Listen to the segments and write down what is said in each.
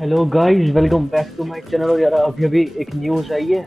Hello guys welcome back to my channel और यार, अभी अभी एक न्यूज़ आई है।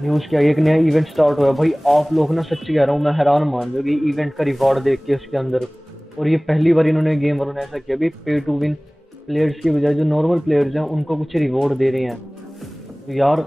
न्यूज़ क्या एक नया इवेंट स्टार्ट हुआ है। भाई, आप लोग ना सच्ची कह रहा हूँ, मैं हैरान मान लो कि इवेंट का रिवॉर्ड देख के उसके अंदर। और ये पहली बार इन्होंने गेम वालों ने ऐसा किया। अभी पे टू विन प्लेयर्स की बजाय जो नॉर्मल प्लेयर्स हैं, उनको कुछ रिवॉर्ड दे रहे हैं। तो यार,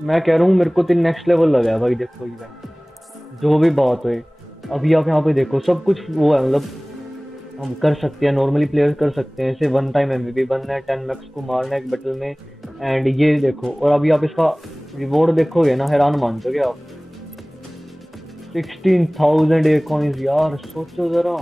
मैं कह रहा हूँ, मेरे को तो नेक्स्ट लेवल लगा है भाई, देखो इवेंट जो भी बात हुए अभी आप यहाँ पे देखो, सब कुछ वो है मतलब हम कर सकते हैं नॉर्मली प्लेयर्स कर सकते हैं, ऐसे वन टाइम एमवीपी बनना है टेन मैक्स को मारना है एक बैटल में एंड ये देखो, और अभी आप इसका रिवॉर्ड देखोगे ना, हैरान मान दोगे आप? सिक्सटीन थाउज़ेंड ए कॉइन्स यार, सोचो जरा,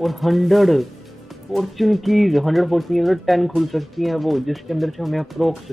और hundred fortune keys hundred fortune ten खुल सकती हैं वो, जिसके अंदर से हमें अप्रोक्स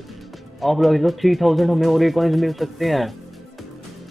आप लगा लो थ्री थाउज़ेंड हमें और ए कॉइन्स मिल सकते हैं।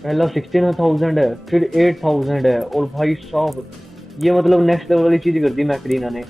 पहला सिक्सटीन थाउज़ेंड है, फिर एट थाउज़ेंड है, और भाई साहब ये मतलब नेक्स्ट लेवल वाली चीज़ कर दी मैकरीना ने।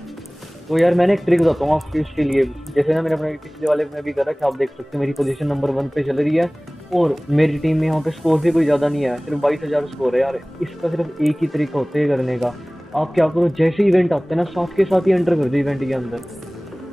तो यार मैंने एक ट्रिक बताता हूँ आपके इसके लिए। जैसे ना मैंने अपने पिछले वाले में भी करा कि आप देख सकते हैं मेरी पोजीशन नंबर वन पे चल रही है और मेरी टीम में यहाँ पे स्कोर भी कोई ज़्यादा नहीं है। सिर्फ़ बाईस हज़ार स्कोर है यार। इसका सिर्फ़ एक ही तरीका होता है करने का। आप क्या करो, जैसे इवेंट आते हैं ना, साथ के साथ ही एंटर कर दो इवेंट के अंदर।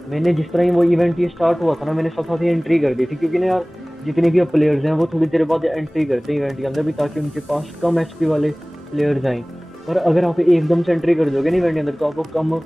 मैंने जिस तरह ही वो इवेंट ये स्टार्ट हुआ था ना, मैंने साथ साथ ही एंट्री कर दी थी। क्योंकि ना यार, जितने भी प्लेयर्स हैं, वो थोड़ी देर बाद एंट्री करते हैं इवेंट के अंदर भी, ताकि उनके पास कम एचपी वाले प्लेयर्स आएँ। पर अगर आप एकदम से एंट्री कर दोगे ना इवेंट के अंदर तो आपको कम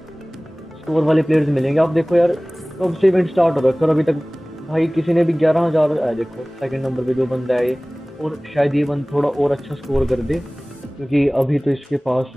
स्कोर वाले प्लेयर्स मिलेंगे। आप देखो यार, कब से इवेंट स्टार्ट हो रहा है? सर, अभी तक भाई किसी ने भी ग्यारह हज़ार आया देखो सेकंड नंबर पे जो बंदा है, और शायद ये बंदा थोड़ा और अच्छा स्कोर कर दे, क्योंकि अभी तो इसके पास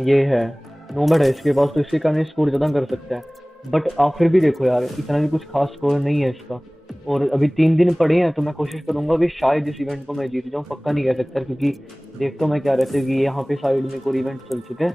ये है नोमैड है, इसके पास तो इसके कारण स्कोर ज़्यादा कर सकता है। बट आप फिर भी देखो यार, इतना भी कुछ खास स्कोर नहीं है इसका। और अभी तीन दिन पड़े हैं तो मैं कोशिश करूँगा कि शायद इस इवेंट को मैं जीत जाऊँ, पक्का नहीं कह सकता क्योंकि देख तो मैं क्या रहते कि यहाँ पे साइड में कोई इवेंट चल चुके हैं।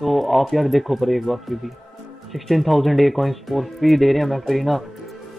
तो आप यार देखो पर एक बार फिर भी। Sixteen thousand A coins for free दे रहे हैं मैं करीना।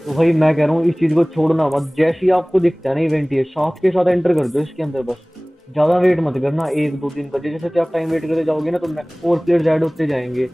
तो भाई मैं कह रहा हूँ, इस चीज़ को छोड़ना मत। जैसे ही आपको दिखता है ना इवेंट ये, साथ के साथ एंटर कर दो इसके अंदर बस। ज़्यादा वेट मत करना, एक दो दिन का। जैसे आप टाइम वेट करते जाओगे ना तो और प्लेयर्स ऐड होते जाएँगे।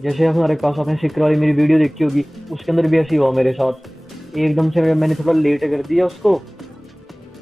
जैसे हमारे पास आपने सिक्कर वाली मेरी वीडियो देखी होगी, उसके अंदर भी ऐसी हुआ मेरे साथ। एकदम से मैंने थोड़ा लेट कर दिया उसको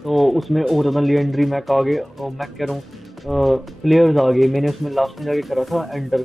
तो उसमें और ज़्यादा लियंड्री मैक आ गए और मैं कह रहा हूँ प्लेयर्स आ गए। मैंने उसमें लास्ट में जाके करा था एंटर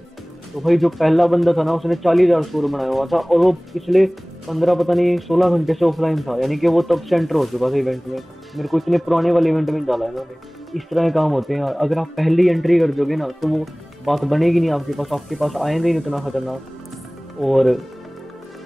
तो भाई जो पहला बंदा था ना, उसने चालीस हज़ार स्कोर बनाया हुआ था, और वो पिछले पंद्रह पता नहीं, सोलह घंटे से ऑफलाइन था। यानी कि वो तब से एंटर हो चुका था इवेंट में। मेरे को इतने पुराने वाले इवेंट में डाला है इन्होंने। इस तरह के काम होते हैं। अगर आप पहली एंट्री कर दोगे ना तो वो बात बनेगी नहीं आपके पास आपके पास आएँगे नहीं उतना खतरनाक। और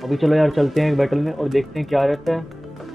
अभी चलो यार, चलते हैं बैटल में और देखते हैं क्या रहता है।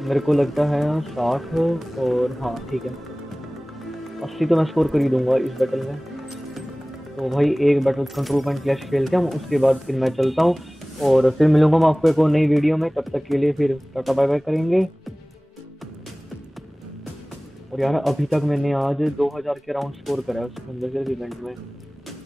मेरे को लगता है साठ और हाँ ठीक है। अस्सी तो मैं स्कोर कर ही दूँगा इस बैटल में। तो भाई एक बैटल कंट्रोल पॉइंट क्लैश खेलते हैं उसके बाद फिर मैं चलता हूँ। और फिर मिलूँगा मैं आपको एक और नई वीडियो में, तब तक के लिए फिर टाटा बाय बाय करेंगे। और यार, अभी तक मैंने आज 2000 के राउंड स्कोर करा है उस के इवेंट में।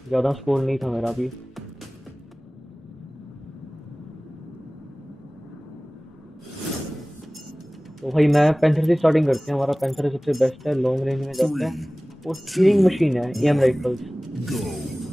ज़्यादा स्कोर नहीं था मेरा अभी तो भाई मैं पेंथर से स्टार्टिंग करते हैं। हमारा पेंथर सबसे बेस्ट है लॉन्ग रेंज में जाता है। और स्टीरिंग मशीन है एम राइफल्स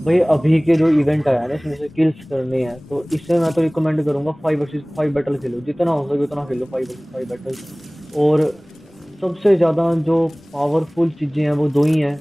भाई अभी के जो इवेंट आया ना, इसमें से किल्स करने हैं। तो इससे मैं तो रिकमेंड करूँगा फाइव वर्सेस फाइव बैटल खेलो। जितना हो सके उतना खेलो फाइव वर्सेस फाइव बैटल और सबसे ज़्यादा जो पावरफुल चीज़ें हैं, वो दो ही हैं।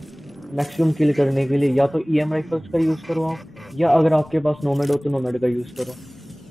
मैक्सिमम किल करने के लिए या तो ई एम राइफल्स का यूज़ करो आप, या अगर आपके पास नोमेड हो तो नोमेड का यूज़ करो।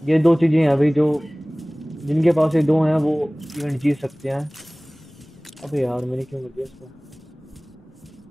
ये दो चीज़ें हैं भाई जो जिनके पास ये दो हैं, वो इवेंट जीत सकते हैं। अबे यार, मैंने क्यों कर दिया इसको?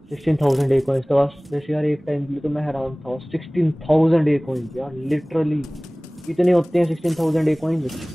सिक्सटीन थाउज़ेंड ए कॉइन्स तो वैसे यार एक टाइम के लिए तो मैं हैरान था। सिक्सटीन थाउज़ेंड ए कॉइन्स यार लिटरली इतने होते हैं सिक्सटीन थाउज़ेंड ए कॉइन्स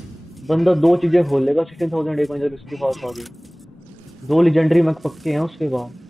बंदा दो चीज़ें खोल लेगा सिक्सटीन थाउज़ेंड ए कॉइन्स उसके पास आ गई दो लेजेंडरी मैक पक्के हैं उसके बाद।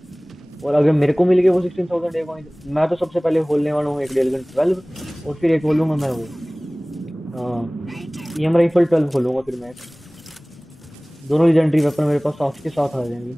और अगर मेरे को मिल गए वो सिक्सटीन थाउज़ेंड ए कॉइन्स मैं तो सबसे पहले खोलने वाला हूँ एक डेल गन ट्वेल्व और फिर एक खोलूँगा मैं वो। ई एम राइफल ट्वेल्व खोलूँगा फिर मैं। दोनों लेजेंडरी वेपन मेरे पास साथ के साथ आ जाएँगे।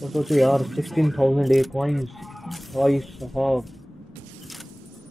तो सोचो यार सिक्सटीन थाउज़ेंड ए कॉइन्स भाई साहब।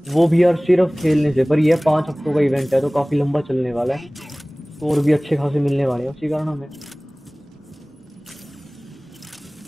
वो भी यार सिर्फ़ खेलने से, पर यह पाँच हफ्तों का इवेंट है तो काफ़ी लंबा चलने वाला है। तो और भी अच्छे खासे मिलने वाले हैं उसी कारण हमें।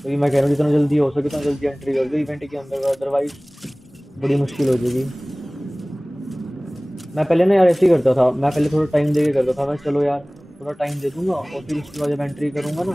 ये मैं कह रहा हूँ, जितना जल्दी हो सके उतना जल्दी एंट्री कर दो इवेंट के अंदर अदरवाइज़ बड़ी मुश्किल हो जाएगी। मैं पहले ना यार ऐसे ही करता था, मैं पहले थोड़ा टाइम दे के करता था, मैं चलो यार, थोड़ा टाइम दे दूँगा और फिर उसके बाद जब एंट्री करूँगा ना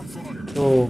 तो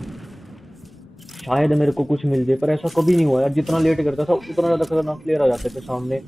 शायद मेरे को कुछ मिल जाए, पर ऐसा कभी नहीं हुआ यार, जितना लेट करता था, उतना ज़्यादा खतरनाक प्लेयर आ जाते थे सामने।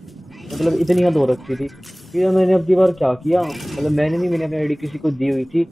मतलब इतनी हद हो रखी थी फिर मैंने अब की बार क्या किया? मतलब मैंने नहीं, मैंने अपनी आईडी किसी को दी हुई थी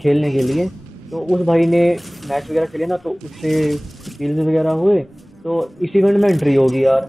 खेलने के लिए। तो उस भाई ने मैच वगैरह खेले ना तो उससे स्किल्स वगैरह हुए। तो इस इवेंट में एंट्री होगी यार।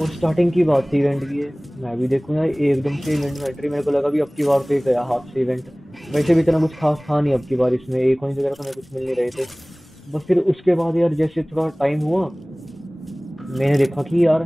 और स्टार्टिंग की बात थी इवेंट की, मैं भी देखूँ यार एकदम से इवेंट में एंट्री मेरे को लगा भी अब की बार तो गया हाथ से इवेंट वैसे भी इतना कुछ खास था नहीं अब की बार इसमें। एक कॉइन्स वगैरह तो हमें कुछ मिल नहीं रहे थे। बस फिर उसके बाद यार जैसे थोड़ा टाइम हुआ, मैंने देखा कि यार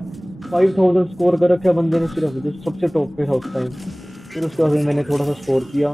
फाइव थाउज़ेंड स्कोर कर रखा बंदे ने सिर्फ़, जो सबसे टॉप पे था उस टाइम फिर उसके बाद मैंने थोड़ा सा स्कोर किया।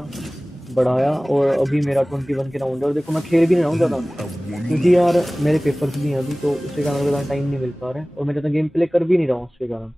बढ़ाया और अभी मेरा ट्वेंटी वन के राउंड है। और देखो, मैं खेल भी नहीं रहा हूँ ज़्यादा। क्योंकि यार, मेरे पेपर्स भी हैं अभी तो उसके कारण ज़्यादा टाइम नहीं मिल पा रहा है। और मैं ज़्यादा गेम प्ले कर भी नहीं रहा हूँ उसके कारण।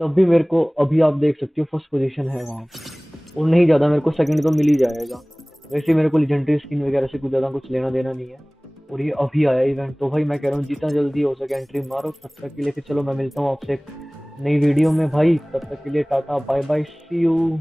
तब भी मेरे को, अभी आप देख सकते हो फ़र्स्ट पोजीशन है वहाँ। और नहीं ज़्यादा, मेरे को सेकंड तो मिल ही जाएगा। वैसे मेरे को लेजेंडरी स्किन वगैरह से कुछ ज़्यादा कुछ लेना देना नहीं है। और ये अभी आया इवेंट तो भाई मैं कह रहा हूँ जितना जल्दी, हो सके एंट्री मारो। तब तक के लिए फिर चलो, मैं मिलता हूँ आपसे एक नई वीडियो में। भाई, तब तक के लिए tata bye bye see you